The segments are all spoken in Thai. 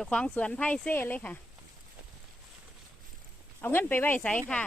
จ้าของสวนไผ่เซ่เลยค่ะ เอาเงินไปไว้ใส่ค่ะ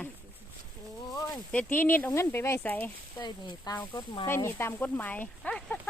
โอ้ยเศรษฐีนิดเอาเงินไปไว้ใส่ใส่นี่ตามกฎหมายใส่หนีตามกฎหมาย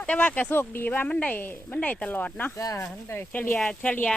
แต่ว่ากระโชคดีว่ามันได้มันได้ตลอดเนาะจ้าหันได้เฉลี่ยเฉลี่ย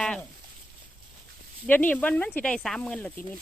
เดี๋ยวนี้บนมันสิได้สามหมื่นหรอทีนิด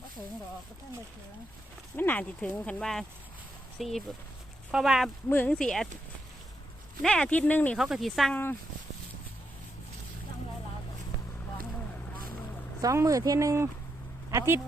มาถึงดอกก็ท่านได้ถึงมันน่าจะถึงคันว่าสี่เพราะว่ามือจั่งสี่ ในอาทิตย์หนึงนี่เขาก็สิสั่งซังสองมือสามมือสองมือที่หนึ่งอาทิตย์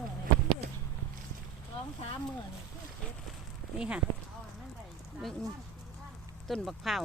สองสามมือนี่คือเก็บนี่ค่ะต้นบักพร้า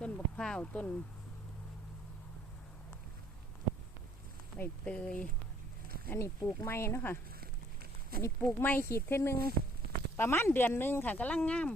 ต้นบักพร้าต้นใบเตย อันนี้ปลูกไม้เนาะค่ะ อันนี้ปลูกไม้ขีดเท่นึง ประมาณเดือนหนึงค่ะกำลังงาม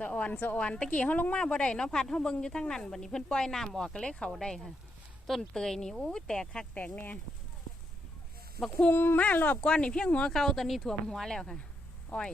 สะออนสะออนตะกี้เขาลงมาบ่ได้เนาะพัดเขาเบิงอยู่ทั้งนั้นบัดนี้เพิ่นปล่อยน้ำออกก็เลยเขาได้ค่ะ ต้นเตยนี่อู้ยแตกคักแตกแน่บักคุงมารอบก่อนนี่เพียงหัวเขาตอนนี้ถ่วมหัวแล้วค่ะ อ้อย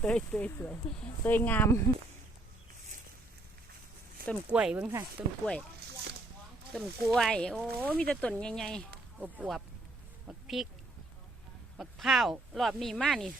เตยเตยสวยเตยงาม ต้นกล้วยเบิ่งค่ะ ต้นกล้วย ต้นกล้วย โอ้มีแต่ต้นใหญ่ๆอวบๆบักพริกบักเผาวรอบนี้มานี่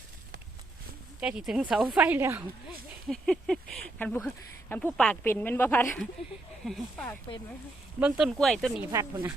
ใกล้สิถึงเสาไฟแล้วทันผู้ทันผู้ปากเป็นแมันบ่พัด ปากเป็นไหมเบื้องต้นกล้วยต้นนี้พัดพุ่นนะ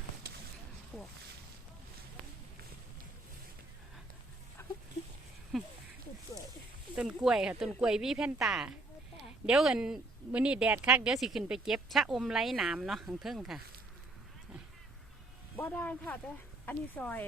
ต้นกล้วยค่ะต้นกล้วยวีแพนตา เดี๋ยวกันมื้อนี้แดดคักเดี๋ยวสิขึ้นไปเก็บชะอมไร้หนามเนาะข้างเทิงค่ะ บ่ได้ค่ะแต่อันนี้ซอย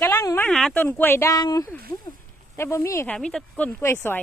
กำลังมาหาต้นกล้วยด่างแต่บ่มีค่ะมีแต่ก้นกล้วยสอย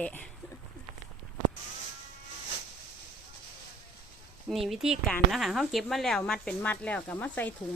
นี่วิธีการเนาะคะเขาเก็บมาแล้วมัดเป็นมัดแล้วก็มาใส่ถุง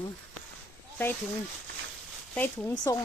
ใส่ถุง ใส่ถุงทรง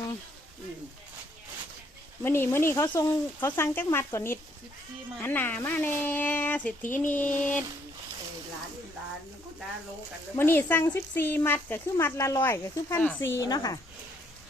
มื่อนี้มื่อนี้เขาทรงเขาสั่งจักมัดก่อนนิดสิบสี่มาหันหนามาแน่เศรษฐีนิด ร้านร้านก็น่ารู้กันเลยมื่อนี้สั่งสิบสี่มัดก็คือมัดละร้อยก็คือพันสี่เนาะค่ะ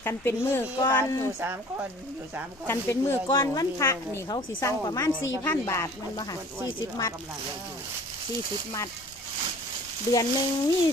กันเป็นมือก่อนอยู่สามคนอยู่สามคนกันเป็นมือก่อนวันพระนี่เขาสิสั่งประมาณสี่พันบาทแมันบ่ค่ะสี่สิบมัดกำลังอยู่สี่สิบมัด เดือนหนึ่งนี่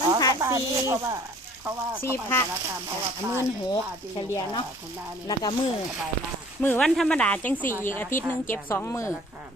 วันพระสี่ เพราะว่าเพราะว่าสี่พระเพราะว่าหมื่นหกเฉลี่ยเนาะคุณน้านี่แล้วก็มื้อ สบายมาก มือวันธรรมดาจังสี่อีกอาทิตย์หนึ่งเก็บสองมือ สารคาม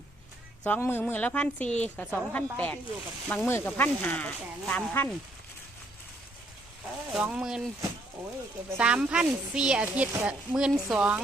สองมือมือละพันสี่กับสองพันแปดบางมือกับพันหาสามพันสองหมื่นสามพันสี่อาทิตย์กับหมื่นสอง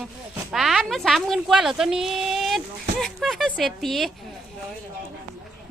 ปานมาสามหมื่นกว่าเหรอตัวนี้เศรษฐี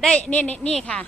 ได้นี่นี่นี่ค่ะ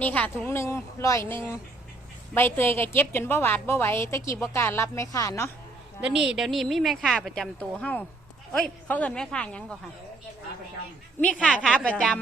นี่ค่ะ ถุงหนึ่งร้อยหนึ่งใบเตยก็เก็บจนบ่หวาดบ่ไหวตะกี้บ่กล้ารับแม่ค้าเนาะเดี๋ยวนี้เดี๋ยวนี้มีแม่ค้าประจำตัวเฮา เอ้ย เขาเอิ้นแม่ค้าหยังก็ค่ะมีค้าขาประจำ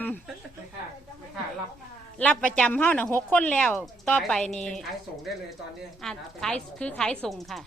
รับประจำเฮาน่ะหกคนแล้ว ต่อไปนี่ขายส่งได้เลยตอนนี้อะขายคือขายส่งค่ะ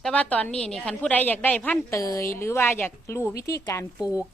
แต่ว่าตอนนี้นี่คันผู้ใดอยากได้พันธุ์เตย หรือว่าอยากรู้วิธีการปลูก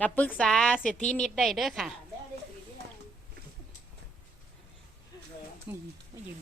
ก็ปรึกษาเศรษฐีนิดได้เด้อค่ะอืมไม่ยืน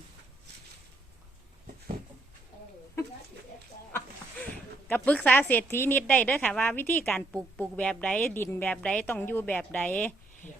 ก็ปรึกษาเศรษฐีนิดได้เด้อค่ะว่าวิธีการปลูกปลูกแบบใดดินแบบใดต้องอยู่แบบใด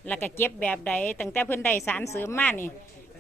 แล้วก็เก็บแบบใดตั้งแต่เพิ่นได้สารเสริมมานี่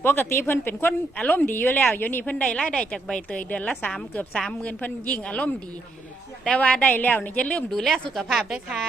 ปกติเพิ่นเป็นคนอารมณ์ดีอยู่แล้วเดี๋ยวนี้เพิ่นได้รายได้จากใบเตยเดือนละสามเกือบสามหมื่นเพิ่นยิ่งอารมณ์ดี แต่ว่าได้แล้วนี่อย่าลืมดูแลสุขภาพด้วยค่ะ